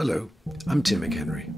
Hello, I'm Tim McHenry.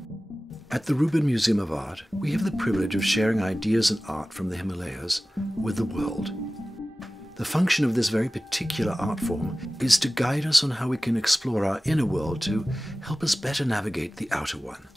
At the Rubin Museum of Art, we have the privilege of sharing ideas and art from the Himalayas with the world. The function of this very particular art form is to guide us on how we can explore our inner world to help us better navigate the outer one.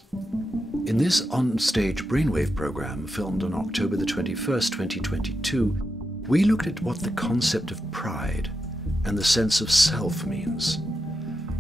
In this on-stage brainwave program, filmed on October the 21st, 2022, we looked at what the concept of pride and the sense of self means.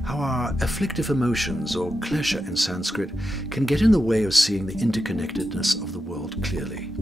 How our afflictive emotions, or klesha in Sanskrit, can get in the way of seeing the interconnectedness of the world clearly.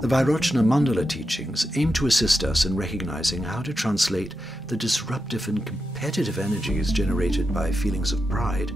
The Vairochana Mandala teachings aim to assist us in recognizing how to translate the disruptive and competitive energies generated by feelings of pride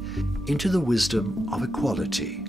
into the wisdom of equality.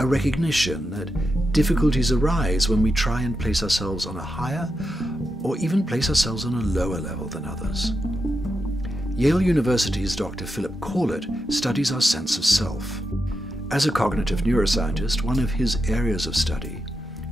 A recognition that difficulties arise when we try and place ourselves on a higher or even place ourselves on a lower level than others. Yale University's Dr. Philip Corlett studies our sense of self. As a cognitive neuroscientist, one of his areas of study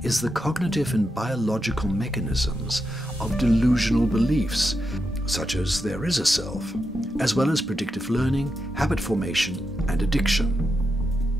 is the cognitive and biological mechanisms of delusional beliefs, such as there is a self, as well as predictive learning, habit formation, and addiction.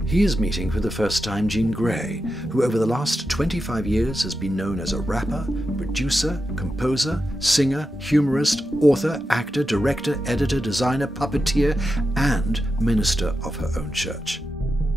He is meeting for the first time Jean Grae, who over the last 25 years has been known as a rapper, producer, composer, singer, humorist, author, actor, director, editor, designer, puppeteer, and minister of her own church.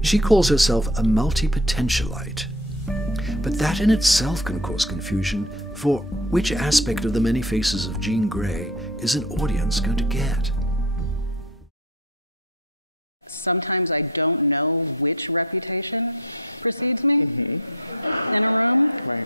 She calls herself a multi potentialite. But that in itself can cause confusion for which aspect of the many faces of Jean Grae is an audience going to get? Sometimes I don't know which reputation precedes me in a room,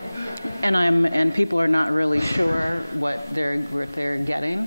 and I'm and people are not really sure what they're what they're getting.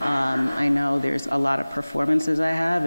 Um, I know there's a lot of performances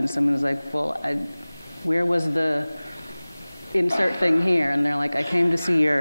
And someone's like, "Well, I, where was the insert thing here?" And they're like, "I came to see your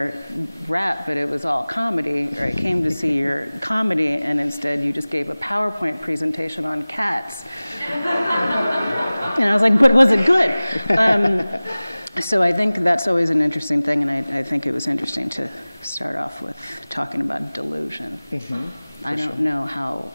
rap, but it was all comedy. I came to see your comedy, and instead you just gave a PowerPoint presentation on cats." and I was like, "But was it good?" Um, so I think that's always an interesting thing, and I, I think it was interesting to start off with talking about delusion. I don't know how.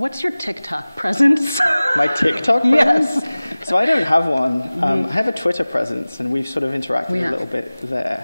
What's your TikTok presence? My TikTok Yes. presence? So I don't have one. Um, I have a Twitter presence, and we've sort of interacted a little bit there.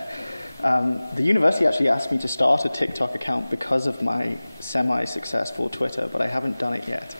Um, the university actually asked me to start a TikTok account because of my semi-successful Twitter, but I haven't done it yet.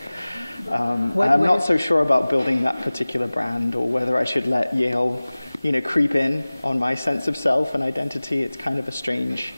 Um, and I'm not so sure about building that particular brand, or whether I should let Yale, you know, creep in on my sense of self and identity. It's kind of a strange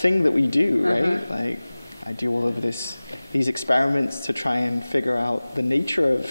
thing that we do, right? I, I do all of this, these experiments to try and figure out the nature of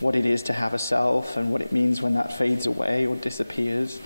what it is to have a self and what it means when that fades away or disappears.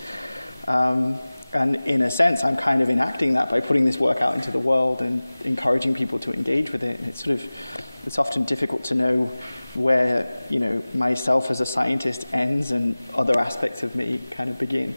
Um, and in a sense, I'm kind of enacting that by putting this work out into the world and encouraging people to engage with it. And it's sort of, it's often difficult to know where, you know, myself as a scientist ends and other aspects of me kind of begin,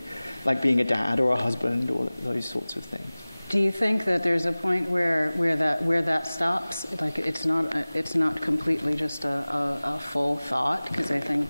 like being a dad or a husband or those sorts of things. Do you think that there's a point where, where that where that stops? Like it's not it's not completely just a, a, a full thought because I think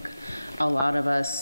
a lot of us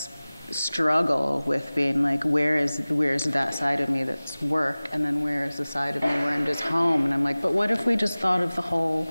struggle with being like where is where is that side of me that's work and then where is the side of me that I'm home? And I'm like, but what if we just thought of the whole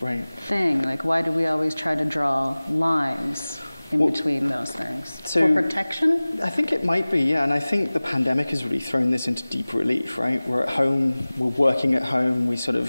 Right. thing? Like why do we always try to draw lines in Well, between those things? So- protection? I think it might be, yeah, and I think the pandemic has really thrown this into deep relief, right? We're at home, we're working at home, we sort of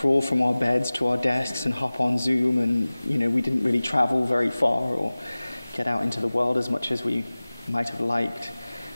crawl from our beds to our desks and hop on Zoom, and, you know, we didn't really travel very far or get out into the world as much as we might have liked.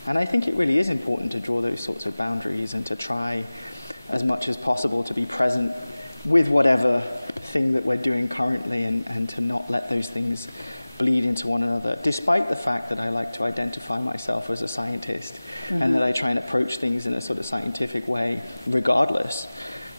And I think it really is important to draw those sorts of boundaries and to try as much as possible to be present with whatever thing that we're doing currently and, and to not let those things bleed into one another, despite the fact that I like to identify myself as a scientist and that I try and approach things in a sort of scientific way, regardless.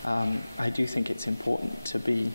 Um, I do think it's important to be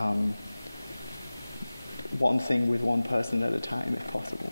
um, one thing with one person at a time, if possible.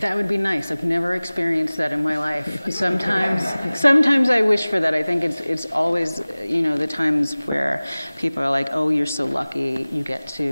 That would be nice. I've never experienced that in my life. Sometimes, sometimes I wish for that. I think it's it's always you know the times where people are like, "Oh, you're so lucky. You get to,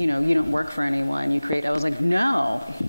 you know, you don't work for anyone. You create." I was like, "No,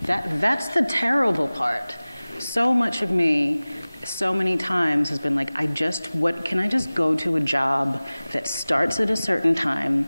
that that's the terrible part. So much of me." So many times has been like, I just, what, can I just go to a job that starts at a certain time,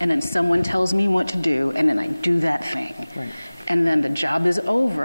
and then someone tells me what to do, and then I do that thing. Hmm. And then the job is over,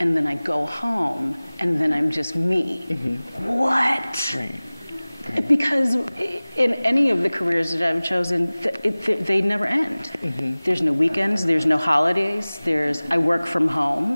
and then I go home, and then I'm just me. Mm-hmm. What? Hmm. Because i- in any of the careers that I've chosen, th- it, th- they never end. There's no weekends, there's no holidays, there's I work from home.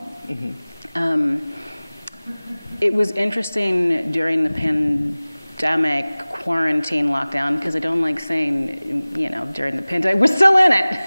Um, it was interesting during the pandemic quarantine lockdown because I don't like saying, you know, during the pandemic, we're still in it.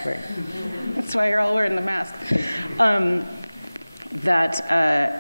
That's why you're all wearing the mask. Um, that uh,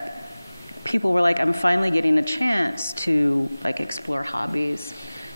people were like, I'm finally getting a chance to like explore hobbies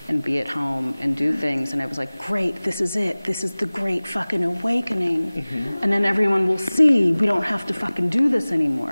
and be at home and do things. And I was like, great, this is it. This is the great fucking awakening. And then everyone will see we don't have to fucking do this anymore.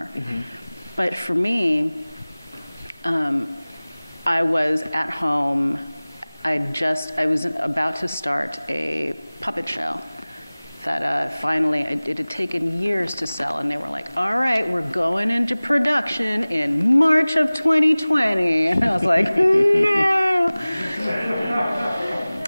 But for me, um, I was at home. I just, I was about to start a puppet show that uh, finally, I, it had taken years to sell, and they were like, all right, we're going into production in March of 2020. And I was like, no.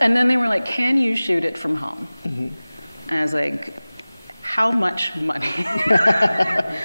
And then they were like, can you shoot it from home? And I was like, how much money? uh,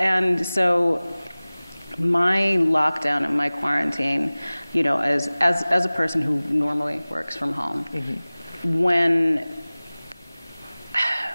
and so my lockdown and my quarantine, you know, as, as, as a person who normally works from home, when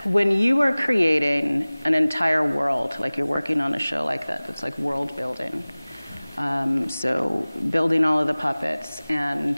when you are creating an entire world, like you're working on a show like that, it's like world building. Um, so building all of the puppets, and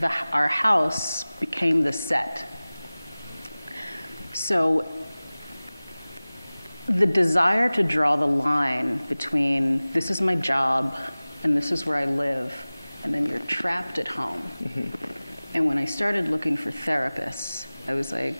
the, our house became the set. So the desire to draw the line between this is my job and this is where I live, and then you're trapped at home. And when I started looking for therapists, I was like,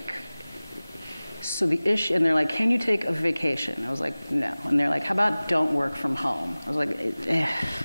so the issue, and they're like, can you take a vacation? I was like, no. And they're like, how about don't work from home? I was like, eh.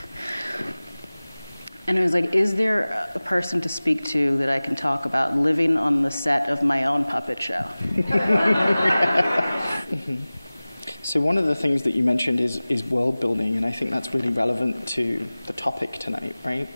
And he was like, is there a person to speak to that I can talk about living on the set of my own puppet show? So one of the things that you mentioned is, is world building, and I think that's really relevant to the topic tonight, right?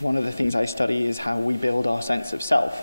One of the things I study is how we build our sense of self,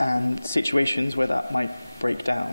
and situations where that might break down.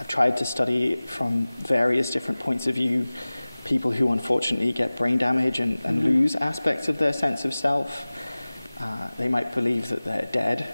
I've tried to study from various different points of view, people who unfortunately get brain damage and, and lose aspects of their sense of self. Uh, they might believe that they're dead,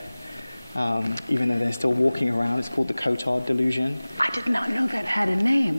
um, even though they're still walking around. It's called the Cotard delusion. I did not know that had a name.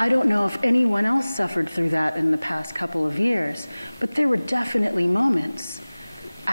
I don't know if anyone else suffered through that in the past couple of years, but there were definitely moments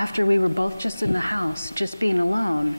after we were both just in the house, just being alone,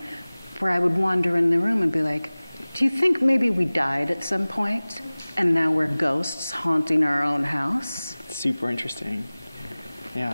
where I would wander in the room and be like, Do you think maybe we died at some point and now we're ghosts haunting our own house? super interesting. Yeah.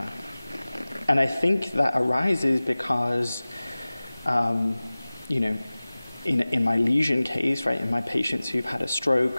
And I think that arises because, um, you know, in, in my lesion case, right, in my patients who've had a stroke,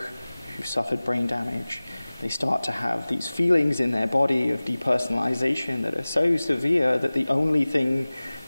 who've suffered brain damage, they start to have these feelings in their body of depersonalization that are so severe that the only thing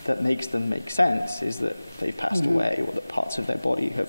that makes them make sense is that they've passed away or that parts of their body have,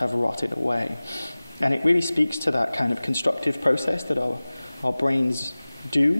have rotted away. And it really speaks to that kind of constructive process that our, our brains do.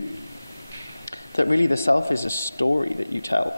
That really the self is a story that you tell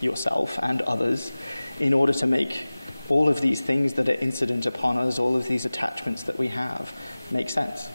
yourself and others in order to make all of these things that are incident upon us, all of these attachments that we have, make sense.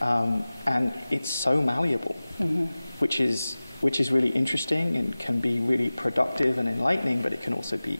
Um, and it's so malleable, which is which is really interesting and can be really productive and enlightening, but it can also be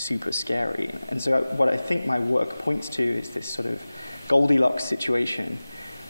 super scary. And so, what I think my work points to is this sort of Goldilocks situation,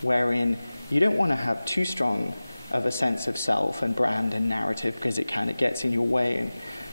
wherein you don't want to have too strong of a sense of self and brand and narrative because it kind of gets in your way and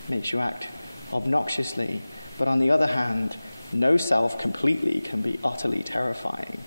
makes you act obnoxiously. But on the other hand, no self completely can be utterly terrifying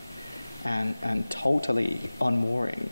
and, and totally unmooring.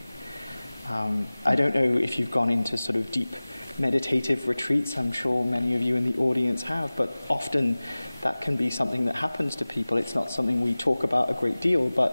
Um, I don't know if you've gone into sort of deep meditative retreats, I'm sure many of you in the audience have, but often that can be something that happens to people. It's not something we talk about a great deal, but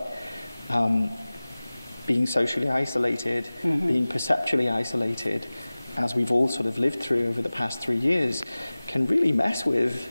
um, being socially isolated, being perceptually isolated, as we've all sort of lived through over the past three years, can really mess with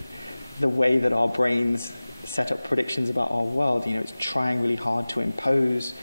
the way that our brains set up predictions about our world. You know, it's trying really hard to impose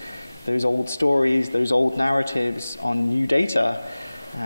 those old stories, those old narratives on new data,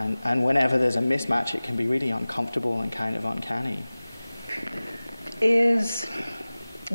And, and whenever there's a mismatch, it can be really uncomfortable and kind of uncanny. Is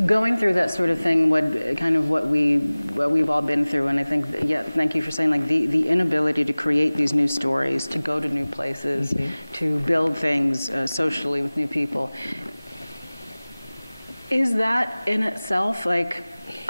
going through that sort of thing what kind of what we what we've all been through and I think yeah, thank you for saying like the, the inability to create these new stories, to go to new places, to build things uh, socially with new people. Is that in itself like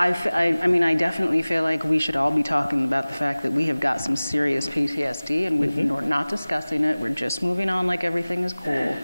I, f- I, I mean, I definitely feel like we should all be talking about the fact that we have got some serious PTSD and we- we're mm-hmm. not discussing it, we're just moving on like everything's good.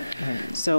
So,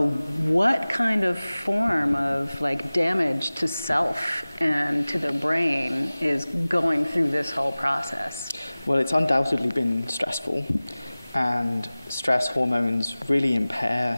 what kind of form of like damage to self and to the brain is going through this whole process? Well, it's undoubtedly been stressful, and stress hormones really impair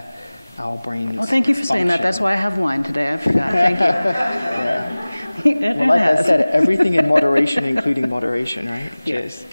our brains. Thank you for saying that. That's why I have wine today. Well, like I said, everything in moderation, including moderation, right? Cheers.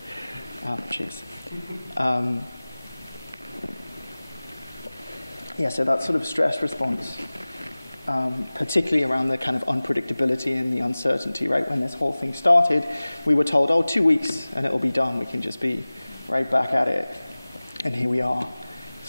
Oh, cheers. Um, yeah, so that sort of stress response, um, particularly around the kind of unpredictability and the uncertainty, right? When this whole thing started, we were told, oh, two weeks and it'll be done. We can just be right back at it. And here we are,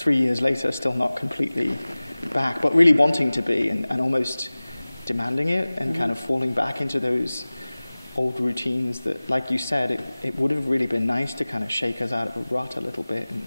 three years later, still not completely back, but really wanting to be and, and almost demanding it and kind of falling back into those old routines that, like you said, it, it would have really been nice to kind of shake us out of rut a little bit and,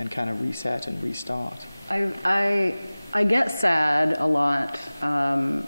and kind of reset and restart. I, I, I get sad a lot, um,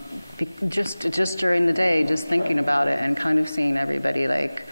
just just during the day, just thinking about it and kind of seeing everybody like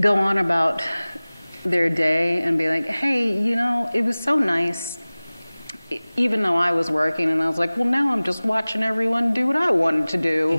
go on about their day and be like, hey, you know, it was so nice. Even though I was working, and I was like, well, now I'm just watching everyone do what I wanted to do.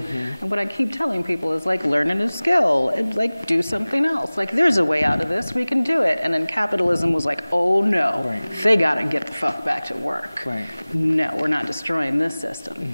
But I keep telling people it's like learn a new skill, and, like do something else. Like there's a way out of this, we can do it. And then capitalism was like, oh no, they got to get the fuck back to work. Right. No, we're not destroying this system.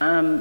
Um,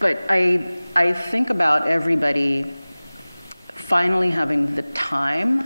but I, I think about everybody finally having the time,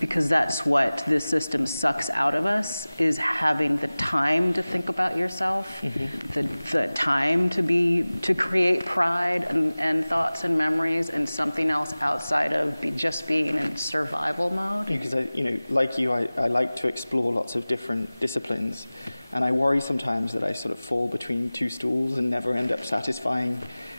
because that's what this system sucks out of us, is having the time to think about yourself, mm-hmm. the, the time to be, to create pride and, and thoughts and memories and something else outside of be- just being in survival mode. Because, I, you know, like you, I, I like to explore lots of different disciplines, and I worry sometimes that I sort of fall between two stools and never end up satisfying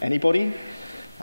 anybody,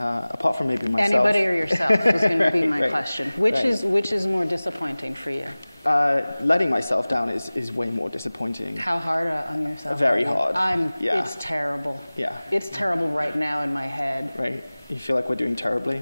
uh, apart from maybe myself. Anybody or yourself is going to be my Right. question. Which Right. is which is more disappointing for you? Uh, letting myself down is, is way more disappointing. How hard on yourself? Very hard. I'm, Yeah. It's terrible. Yeah. It's terrible right now in my head. Right? You feel like we're doing terribly?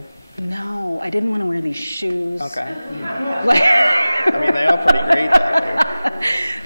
No, I didn't want to wear these shoes. Okay. I mean, they are pretty great.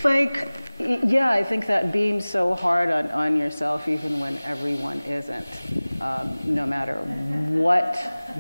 like, yeah, I think that being so hard on, on yourself, even when everyone isn't, uh, no matter what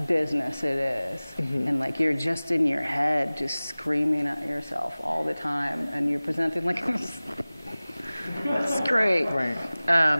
business it is, and like you're just in your head, just screaming at yourself all the time, and then you're presenting like this. It's great. Um,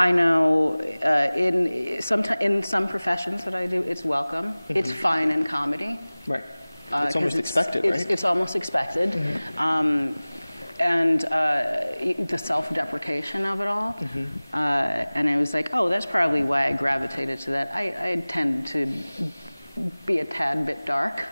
I know uh, in some in some professions that I do, it's welcome. It's fine in comedy. Right. It's almost expected, It's, right? it's almost expected. Um, and the self-deprecation of it all. Uh, and I was like, oh, that's probably why I gravitated to that. I, I tend to be a tad bit dark.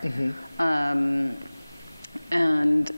Um, and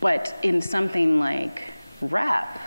but in something like rap,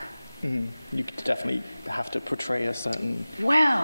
Mhm. You definitely have to portray a certain. well,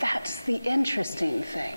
that's the interesting thing.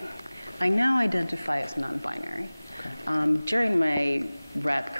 I now identify as non-binary. Um, during my rap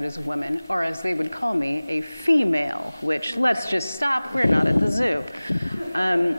identified as a woman, or as they would call me, a female. Which let's just stop. We're not at the zoo. Um,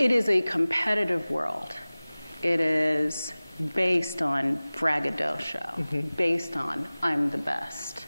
it is a competitive world. It is based on braggadocio, based on I'm the best.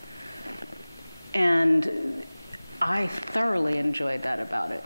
And I thoroughly enjoyed that about it.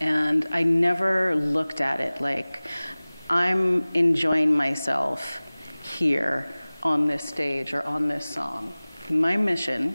And I never looked at it like I'm enjoying myself here on this stage or on this song. My mission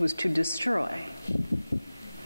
was to destroy.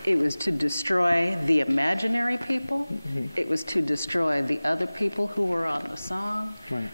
It was to destroy the imaginary people. Mm-hmm. It was to destroy the other people who were on the song.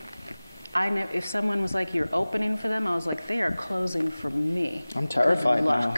I if someone was like, "You're opening for them," I was like, "They are closing for me." I'm terrified now.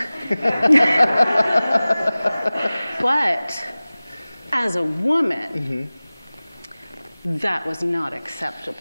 But as a woman, mm-hmm. that was not accepted.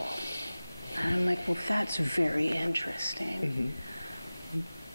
And I'm like, well, that's very interesting.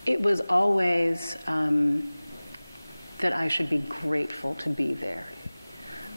It was always um, that I should be grateful to be there.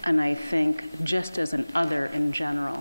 And I think, just as an other in general,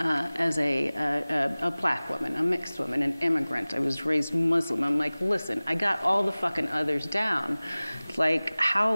uh, as a, a, a black woman, a mixed woman, an immigrant, I was raised Muslim, I'm like, listen, I got all the fucking others down. Like, how,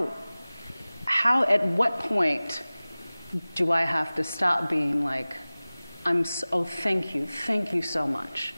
how, at what point do I have to stop being like, I'm so, oh, thank you, thank you so much.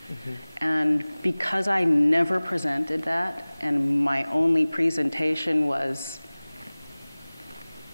And because I never presented that, and my only presentation was,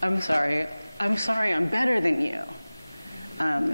I'm sorry, I'm sorry, I'm better than you, um,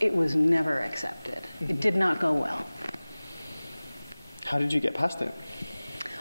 it was never accepted. It did not go well. How did you get past it?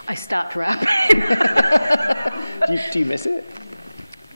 I stopped rapping. Do you, do you miss it?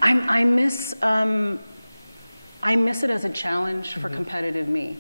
I, I miss um, I miss it as a challenge for mm-hmm. competitive me.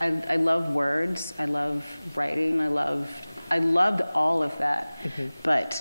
I, I love words. I love writing. I love I love all of that. Mm-hmm. But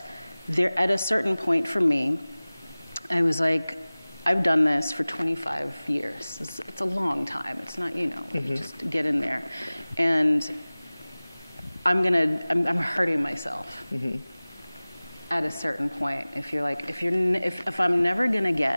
there, at a certain point for me, I was like, I've done this for 25 years. It's, it's a long time. It's not you know mm-hmm. just get in there, and I'm gonna I'm, I'm hurting myself at a certain point. If you're like, if you're, if, if I'm never gonna get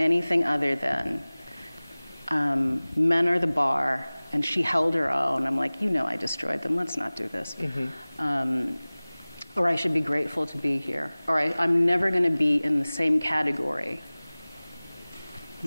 anything other than um, men are the bar, and she held her own, I'm like, you know, I destroyed them. Let's not do this. Um, or I should be grateful to be here. Or I, I'm never gonna be in the same category.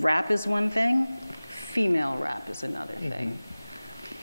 Rap is one thing. Female rap is another thing.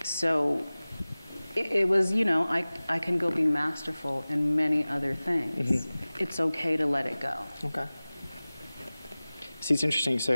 So it, it was, you know, I, I can go be masterful in many other things. It's okay to let it go. Okay. So it's interesting. So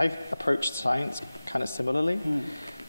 I've approached science kind of similarly,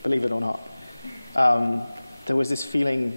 believe it or not. Um, there was this feeling,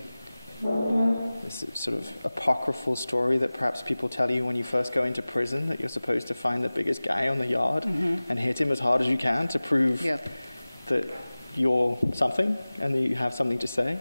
this sort of apocryphal story that perhaps people tell you when you first go into prison that you're supposed to find the biggest guy in the yard and hit him as hard as you can to prove that you're something and that you have something to say.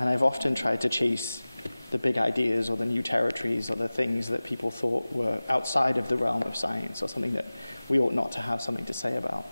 And I've often tried to chase the big ideas or the new territories or the things that people thought were outside of the realm of science or something that we ought not to have something to say about.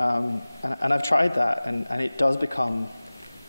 Um, and, and I've tried that, and, and it does become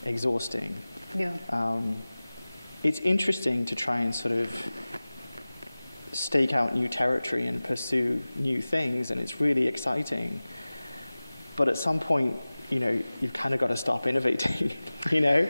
exhausting. Yeah. Um, it's interesting to try and sort of stake out new territory and pursue new things, and it's really exciting. But at some point, you know, you've kind of got to stop innovating, you know,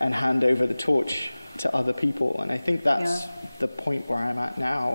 and hand over the torch to other people. And I think that's the point where I'm at now,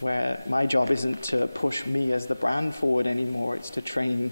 where my job isn't to push me as the brand forward anymore, it's to train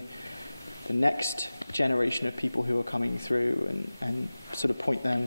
the next generation of people who are coming through and, and sort of point them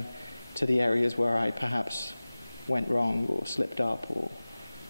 to the areas where I perhaps went wrong or slipped up or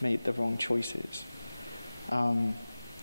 made the wrong choices. Um,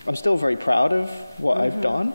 I'm still very proud of what I've done,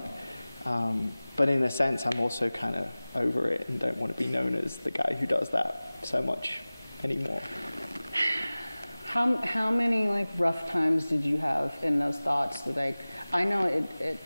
um, but in a sense, I'm also kind of over it and don't want to be known as the guy who does that so much anymore. How, how many like rough times did you have in those thoughts? Like, I know it, it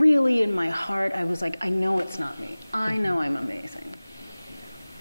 really in my heart, I was like, I know it's not me. I know I'm amazing.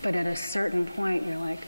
But at a certain point, you're like,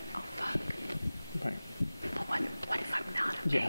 Okay. I'm, I'm not Yeah.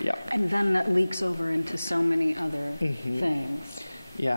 Yeah. And then that leaks over into so many other Mm-hmm. things. Yeah,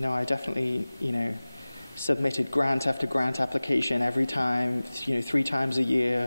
no, I definitely, you know, submitted grant after grant application every time, you know, three times a year,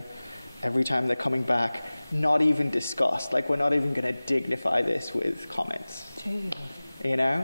every time they're coming back, not even discussed. Like, we're not even going to dignify this with comments, you know?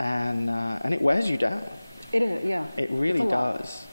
And, uh, and it wears you down. It yeah. It really does.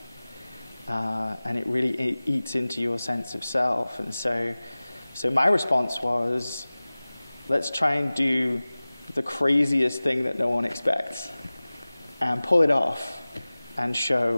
Uh, and it really it eats into your sense of self. And so, so my response was, let's try and do the craziest thing that no one expects, and pull it off, and show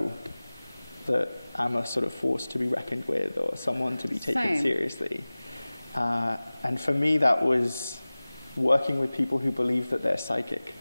that I'm a sort of force to be reckoned with, or someone to be taken seriously. Uh, and for me, that was working with people who believe that they're psychic.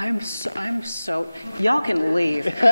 I'm so, I'm so, y'all can leave.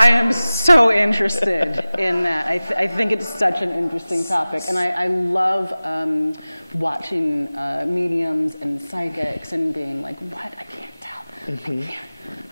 I'm so interested in that. I, th- I think it's such an interesting topic, and I, I love um, watching uh, mediums and psychics and being like, what? I can't tell.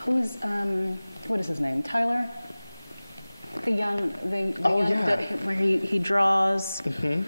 Who's, um, what is his name? Tyler? Oh, the young, the, Oh, young, yeah. where he, he draws. Mm-hmm.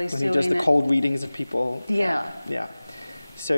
these And he does the cold readings of people. Yeah. Yeah. So,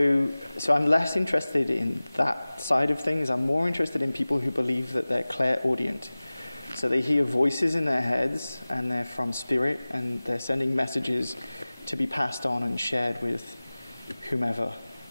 so I'm less interested in that side of things. I'm more interested in people who believe that they're clairaudient. So they hear voices in their heads and they're from spirit and they're sending messages to be passed on and shared with whomever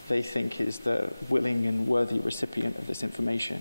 they think is the willing and worthy recipient of this information.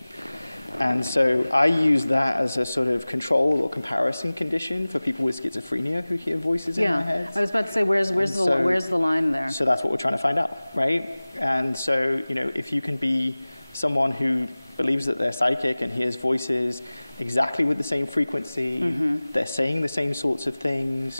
And so I use that as a sort of control or comparison condition for people with schizophrenia who hear voices Yeah, in their heads. I was about to say, where's, where's, So- the, where's the line there? So that's what we're trying to find out, right? And so, you know, if you can be someone who believes that they're psychic and hears voices exactly with the same frequency, mm-hmm. they're saying the same sorts of things,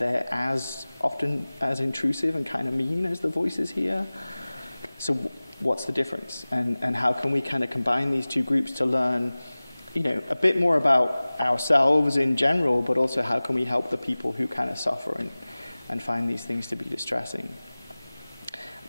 they're as often as intrusive and kind of mean as the voices here. So, what's the difference? And, and how can we kind of combine these two groups to learn, you know, a bit more about ourselves in general, but also how can we help the people who kind of suffer and, and find these things to be distressing?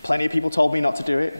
Plenty of people told me not to do it.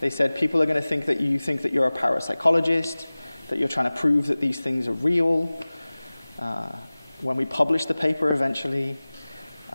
They said people are going to think that you think that you're a parapsychologist, that you're trying to prove that these things are real. Uh, when we published the paper eventually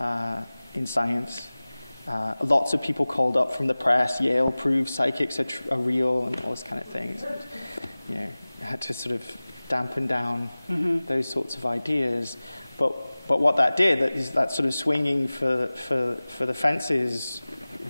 uh, in Science, uh, lots of people called up from the press. Yale proves psychics are, tr- are real and those kind of things. You know, I had to sort of dampen down those sorts of ideas. But, but what that did is that sort of swinging for, for, for the fences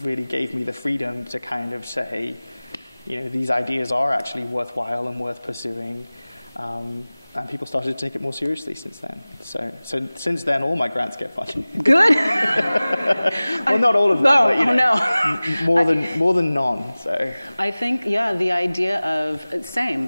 really gave me the freedom to kind of say, you know, these ideas are actually worthwhile and worth pursuing. Um, and people started to take it more seriously since then. So, so since then, all my grants get funded. Good. well, not all of them, No, but, you know, no. more than more than none. So, I think, yeah, the idea of same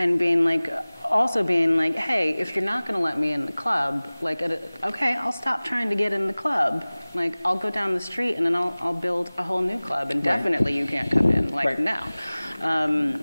and being like, also being like, hey, if you're not going to let me in the club, like, a, okay, stop trying to get in the club. Like, I'll go down the street and then I'll, I'll build a whole new club, and definitely you can't come in. Like, Right. no. Um,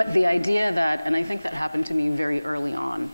but the idea that, and I think that happened to me very early on,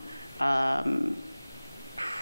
um,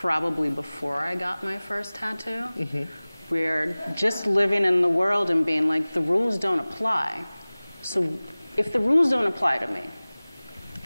probably before I got my first tattoo, where just living in the world and being like, the rules don't apply. So if the rules don't apply to me,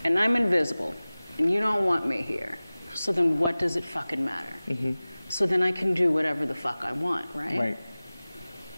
and I'm invisible, and you don't want me here, so then what does it fucking matter? So then I can do whatever the fuck I want, right? right.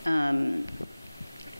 Um,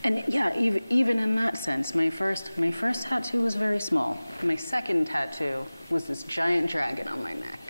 and yeah, even, even in that sense, my first my first tattoo was very small. My second tattoo was this giant dragon on my neck,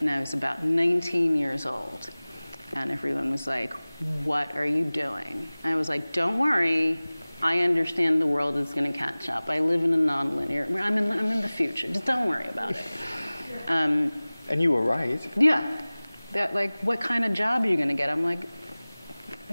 and I was about 19 years old. And everyone was like, "What are you doing?" And I was like, "Don't worry, I understand the world is going to catch up. I live in a non-linear. I'm in, I'm in the future. Just don't worry." Um, And you were right. yeah. That like, what kind of job are you going to get? I'm like,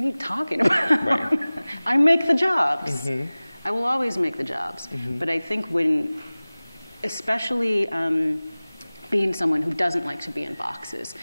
are you talking about? I make the jobs. Mm-hmm. I will always make the jobs. Mm-hmm. But I think when, especially um, being someone who doesn't like to be in boxes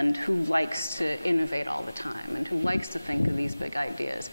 and who likes to innovate all the time and who likes to think of these big ideas,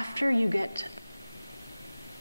after you get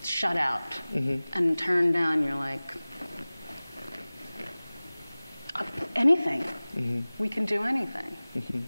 shut out mm-hmm. and turned down, you're like, anything. We can do anything.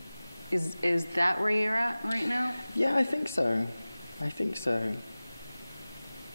Is, is that where you're at right now? Yeah, I think so. I think so.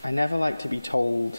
I never like to be told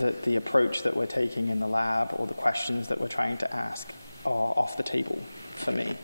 that the approach that we're taking in the lab or the questions that we're trying to ask are off the table for me.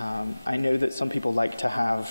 Um, I know that some people like to have,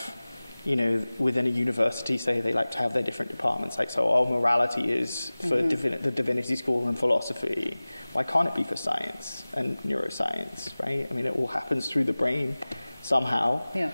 you know, within a university, say they like to have their different departments. Like, so, our morality is for divin- the divinity school and philosophy. Why can't it be for science and neuroscience, right? I mean, it all happens through the brain somehow. Yeah.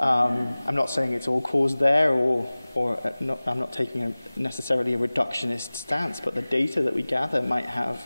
Um, I'm not saying it's all caused there, or, or uh, not, I'm not taking a, necessarily a reductionist stance, but the data that we gather might have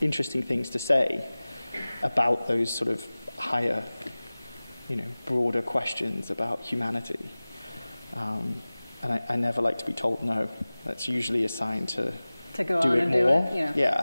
interesting things to say about those sort of higher, you know, broader questions about humanity. Um, and I, I never like to be told no. That's usually a sign to, To do it more. Yeah.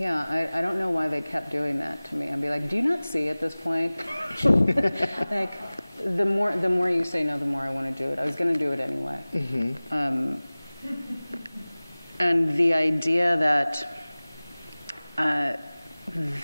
Yeah, I, I don't know why they kept doing that to me. And be like, do you not see at this point? like, the more the more you say no, the more I want to do it. I was going to do it anyway. Um, and the idea that uh,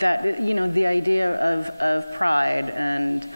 that you know the idea of, of pride and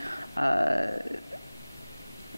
uh,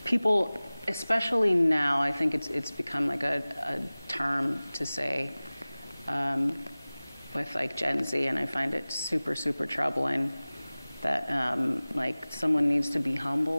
people, especially now, I think it's it's become like a, a term to say Gen Z, and I find it super super troubling that um, like someone needs to be humble.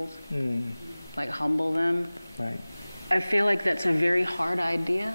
Like humble them. I feel like that's a very hard idea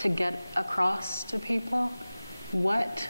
to get across to people. What,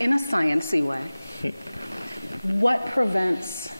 in a sciencey way, what prevents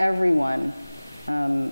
everyone? Um,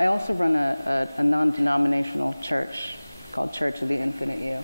I also run a, a, a non-denominational church called Church of the Infinite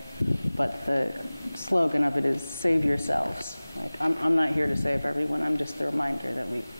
but the slogan of it is "Save yourselves." I'm, I'm not here to save everyone. I'm just a reminder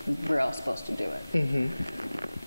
what you're all supposed to do. Mm-hmm.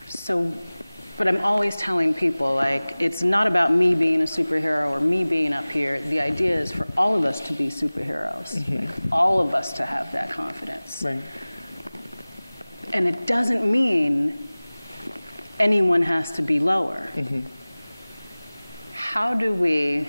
So, but I'm always telling people, like, it's not about me being a superhero or me being up here. The idea is for all of us to be superheroes, mm-hmm. all of us to have that confidence. And it doesn't mean anyone has to be lower. Mm-hmm. How do we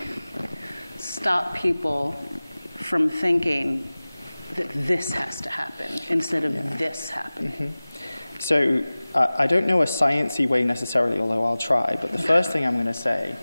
stop people from thinking that this has to happen instead of this happening? So I I don't know a sciencey way necessarily, although I'll try. But the first thing I'm going to say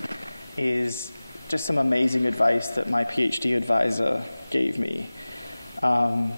is just some amazing advice that my PhD advisor gave me, um,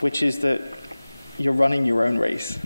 which is that you're running your own race.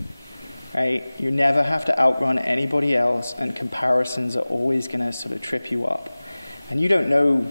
Right? You never have to outrun anybody else, and comparisons are always going to sort of trip you up. And you don't know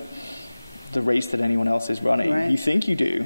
the race that anyone else is running. You think you do,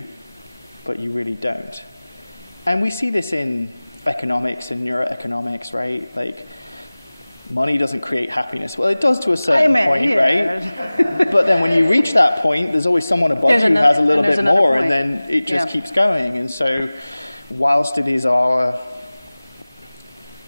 but you really don't. And we see this in economics and neuroeconomics, right? Like, money doesn't create happiness. Well, it does to a certain Amen. point, right? but then when you reach that point, there's always someone above There's you who has a little bit more, and then it just Yeah. keeps going. And so, whilst it is our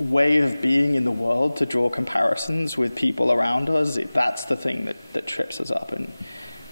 way of being in the world to draw comparisons with people around us, that's the thing that, that trips us up and,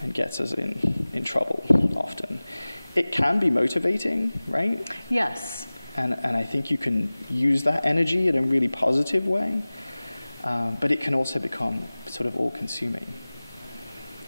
and gets us in, in trouble often. It can be motivating, right? Yes. And, and I think you can use that energy in a really positive way, um, but it can also become sort of all consuming.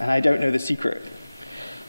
And I don't know the secret.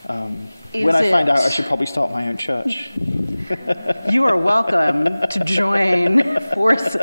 Um, when I find out, I should probably start my own church. You are welcome to join forces.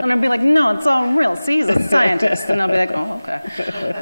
And I'll be like, no, it's all real. See, he's a scientist. And I'll be like, okay.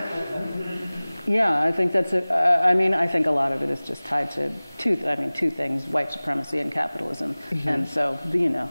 Yeah, I think that's it. I mean, I think a lot of it is just tied to two, I mean, two things, white supremacy and capitalism. And so, you know,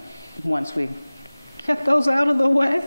once we get those out of the way,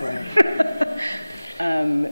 um,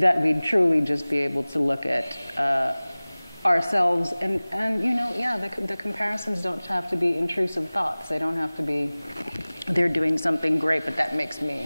that we'd truly just be able to look at uh, ourselves and, and, you know, yeah, the, the comparisons don't have to be intrusive thoughts. They don't have to be, they're doing something great, but that makes me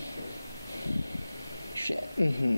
shit. Mm-hmm.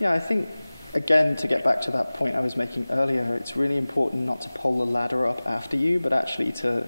Yeah, I think, again, to get back to that point I was making earlier, it's really important not to pull the ladder up after you, but actually to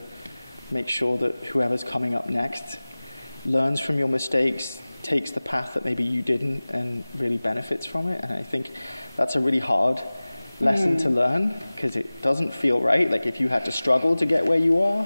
make sure that whoever's coming up next learns from your mistakes, takes the path that maybe you didn't, and really benefits from it. And I think that's a really hard lesson to learn because it doesn't feel right. Like if you had to struggle to get where you are,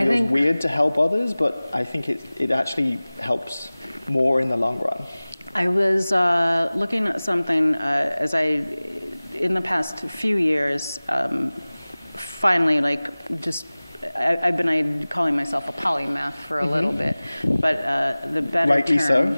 it was weird to help others, but I think it, it actually helps more in the long run. I was uh, looking at something uh, as I, in the past few years, um, finally, like, just, I, I've been uh, calling myself a polymath for a little bit, but uh, the better Rightly so.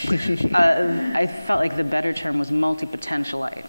Uh, I felt like the better term was multi-potentialite.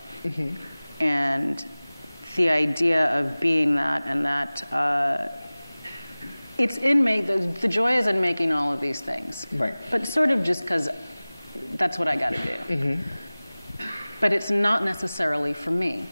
And the idea of being that and that uh, it's in making, the joy is in making all of these things. Right. But sort of just because that's what I got to do. But it's not necessarily for me.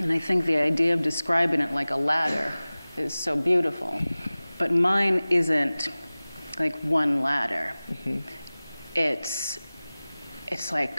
And I think the idea of describing it like a ladder is so beautiful. But mine isn't like one ladder. It's it's like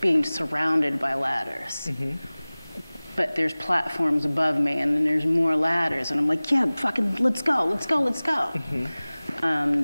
being surrounded by ladders. Mm-hmm. But there's platforms above me, and then there's more ladders, and I'm like, yeah, fucking, let's go, let's go, let's go. Mm-hmm. Um,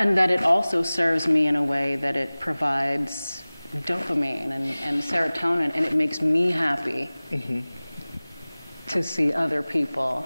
and that it also serves me in a way that it provides dopamine and, and serotonin, and it makes me happy mm-hmm. to see other people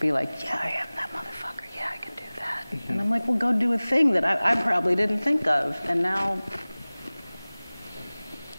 be like, yeah, I am that motherfucker, yeah, I can do that. And I'm like, well, go do a thing that I, I probably didn't think of, and now,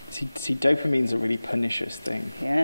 See, see, dopamine's a really pernicious thing. yeah,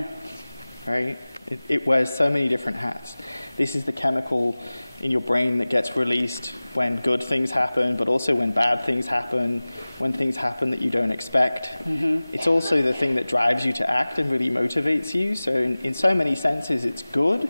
right? It, it wears so many different hats. This is the chemical in your brain that gets released when good things happen, but also when bad things happen, when things happen that you don't expect. Mm-hmm. It's also the thing that drives you to act and really motivates you. So, in, in so many senses, it's good,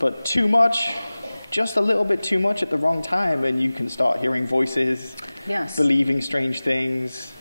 But too much, just a little bit too much at the wrong time, and you can start hearing voices, Yes. believing strange things.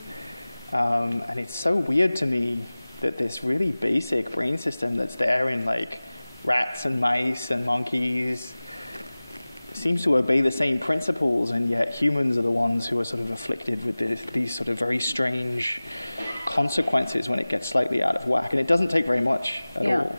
Um, and it's so weird to me that this really basic brain system that's there in like rats and mice and monkeys seems to obey the same principles, and yet humans are the ones who are sort of afflicted with this, these sort of very strange consequences when it gets slightly out of whack. And it doesn't take very much at Yeah. all.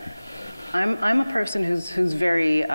I'm, I'm a person who's, who's very, uh,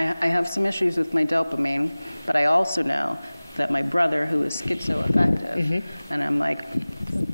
I, I have some issues with my dopamine, but I also know that my brother, who is schizoaffective, mm-hmm. and I'm like,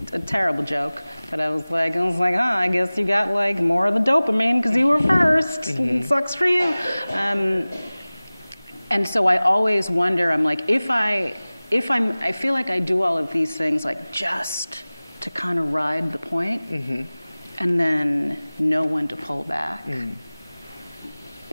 it's a terrible joke, but I was like, I was like, oh, I guess you got like more of the dopamine because you were 1st mm-hmm. It sucks for you. Um, and so I always wonder, I'm like, if I, if I'm, I feel like I do all of these things like just to kind of ride the point, mm-hmm. and then no one to pull back. Mm.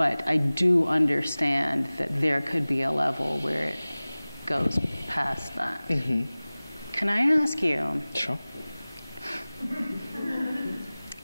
But I do understand that there could be a level where it goes past that. Can I ask you Sure.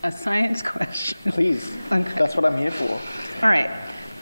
a science question? Please. That's what I'm here for. All right.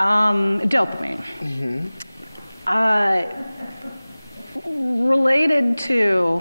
Um, dopamine. Uh, related to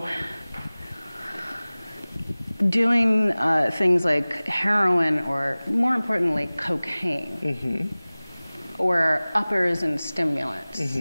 doing uh, things like heroin or, more importantly, cocaine or uppers and stimulants.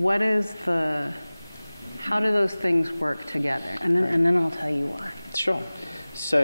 What is the, how do those things work together? And then, and then I'll tell you. Sure. So,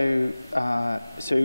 uh, so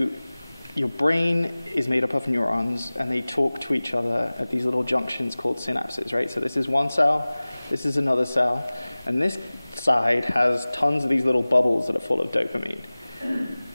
your brain is made up of neurons, and they talk to each other at these little junctions called synapses, right? So this is one cell, this is another cell, and this side has tons of these little bubbles that are full of dopamine.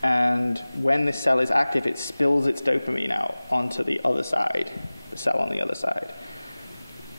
And when the cell is active, it spills its dopamine out onto the other side, the cell on the other side.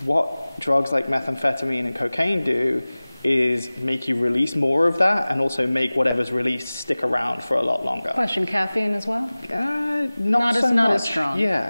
What drugs like methamphetamine and cocaine do is make you release more of that and also make whatever's released stick around for a lot longer. Question caffeine as well? Uh, not, Not so much. Yeah,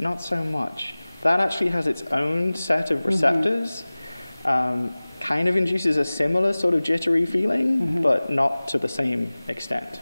not so much. That actually has its own set of receptors. Um, kind of induces a similar sort of jittery feeling, but not to the same extent.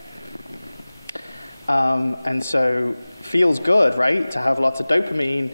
Um, and so feels good, right, to have lots of dopamine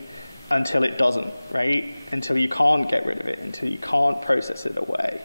until it doesn't, right? Until you can't get rid of it, until you can't process it away,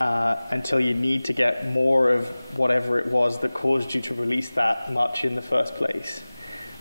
uh, until you need to get more of whatever it was that caused you to release that much in the first place.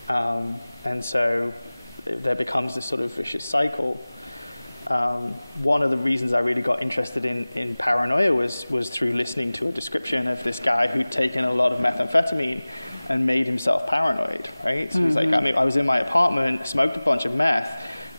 Um, and so there becomes this sort of vicious cycle. Um, one of the reasons I really got interested in, in paranoia was, was through listening to a description of this guy who'd taken a lot of methamphetamine and made himself paranoid. Right? So he's like, I, mean, I was in my apartment, smoked a bunch of meth.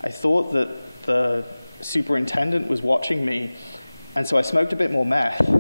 I thought that the superintendent was watching me, and so I smoked a bit more meth.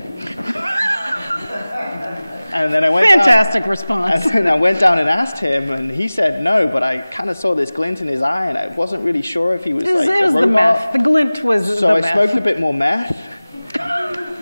and then I went down- Fantastic response. and then I went down and asked him, and he said no, but I kind of saw this glint in his eye, and I wasn't really sure if he was This like is a the robot. meth. The glint was So the I meth. smoked a bit more meth.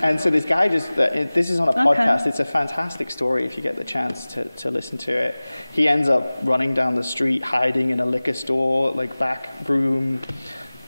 And so this guy just, uh, this is on a podcast. It's a fantastic story if you get the chance to, to listen to it. He ends up running down the street, hiding in a liquor store, like back room,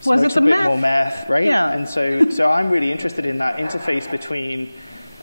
Was smokes it a bit meth? more meth, right? Yeah. And so, so I'm really interested in that interface between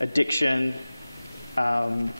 addiction, um,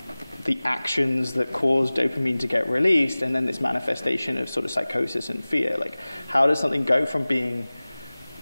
the actions that cause dopamine to get released, and then this manifestation of sort of psychosis and fear. Like, how does something go from being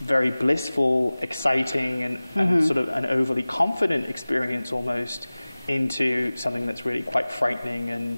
very blissful, exciting, and, and sort of an overly confident experience almost into something that's really quite frightening and,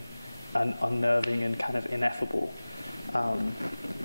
and unnerving and kind of ineffable. Um,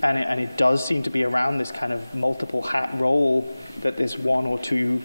and, it, and it does seem to be around this kind of multiple hat role that this one or two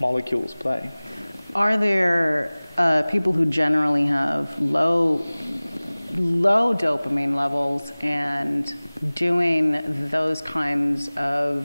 molecules play. Are there uh, people who generally have low, low dopamine levels and doing those kinds of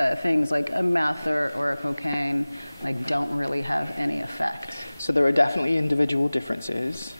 uh, things like a meth or, or cocaine like don't really have any effect? So there are definitely individual differences.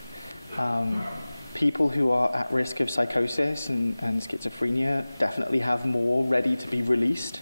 Um, people who are at risk of psychosis and, and schizophrenia definitely have more ready to be released.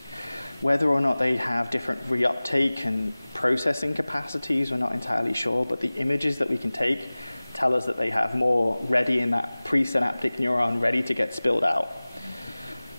Whether or not they have different reuptake and processing capacities, we're not entirely sure, but the images that we can take tell us that they have more ready in that presynaptic neuron ready to get spilled out.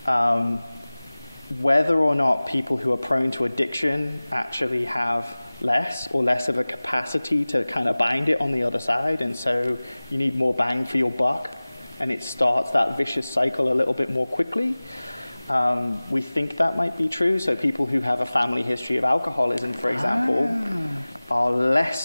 Um, whether or not people who are prone to addiction actually have less or less of a capacity to kind of bind it on the other side, and so you need more bang for your buck. and it starts that vicious cycle a little bit more quickly. Um, we think that might be true. So people who have a family history of alcoholism, for example, are less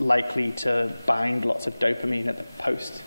likely to bind lots of dopamine at the post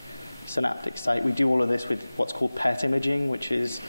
synaptic site. We do all of this with what's called PET imaging, which is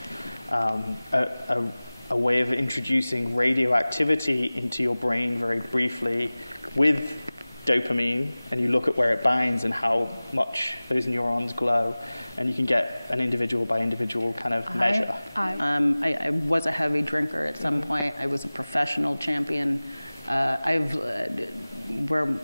um, a, a, a, way of introducing radioactivity into your brain very briefly with dopamine, and you look at where it binds and how much those neurons glow, and you can get an individual by individual kind of measure. Um, I, I, was a heavy drinker at some point. I was a professional champion. Uh, I've uh, where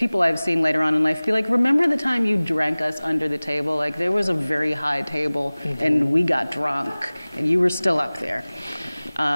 people I've seen later on in life be like, remember the time you drank us under the table? Like there was a very high table, mm-hmm. and we got drunk, and you were still up there.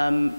Um,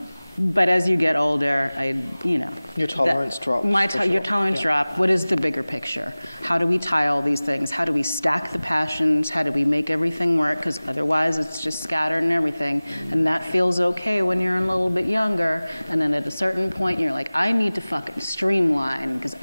but as you get older, I, you know, your tolerance drops. My t- your tolerance yeah. drops. What is the bigger picture? How do we tie all these things? How do we stack the passions? How do we make everything work? Because otherwise, it's just scattered and everything. And that feels okay when you're a little bit younger. And then at a certain point, you're like, I need to fucking streamline because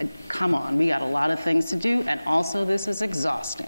come on, we got a lot of things to do, and also this is exhausting.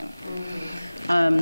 Um,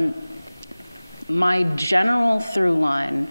my general through line,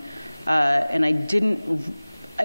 uh, and I didn't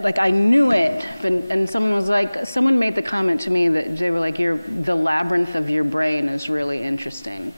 like I knew it, and, and someone was like, someone made the comment to me that they were like, "Your the labyrinth of your brain is really interesting,"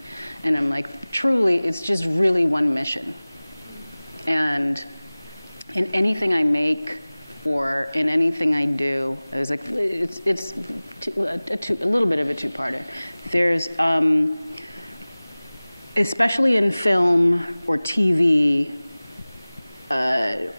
and I'm like, truly, it's just really one mission. And in anything I make or in anything I do, I was like, it's, it's a, two, a little bit of a two-parter. There's, um, especially in film or TV,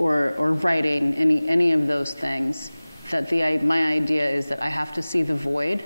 or, or writing, any, any of those things, that the, my idea is that I have to see the void,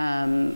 um,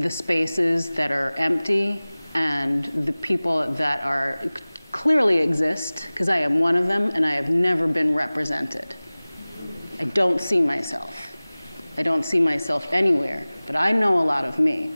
the spaces that are empty, and the people that are clearly exist, because I am one of them and I have never been represented. I don't see myself. I don't see myself anywhere, but I know a lot of me.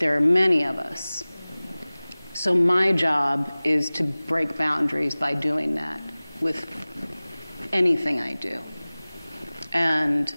There are many of us. So my job is to break boundaries by doing that with anything I do. And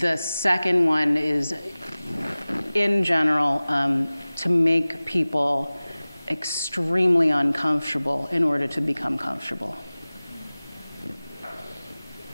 the second one is, in general, um, to make people extremely uncomfortable in order to become comfortable.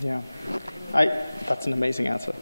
Yeah, I, that's an amazing answer.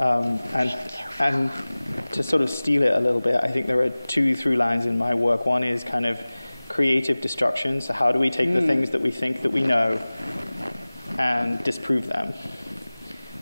Um, and, and to sort of steer it a little bit, I think there are two, three lines in my work. One is kind of creative destruction. So how do we take the things that we think that we know and disprove them,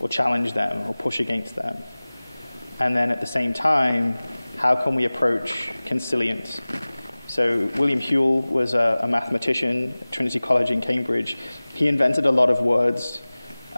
or challenge them, or push against them? And then at the same time, how can we approach consilience? So William Whewell was a, a mathematician at Trinity College in Cambridge. He invented a lot of words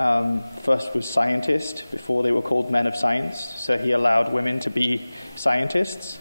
um, first was scientist before they were called men of science. So he allowed women to be scientists.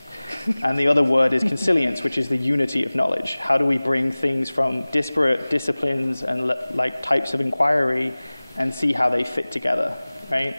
And the other word is consilience, which is the unity of knowledge. How do we bring things from disparate disciplines and like types of inquiry and see how they fit together, right?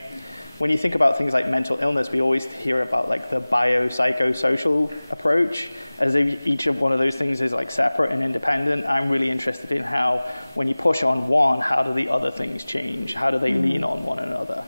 When you think about things like mental illness, we always hear about like the biopsychosocial approach, as if each of one of those things is like separate and independent. I'm really interested in how when you push on one, how do the other things change? How do they lean on one another?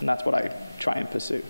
And that's what I try and pursue.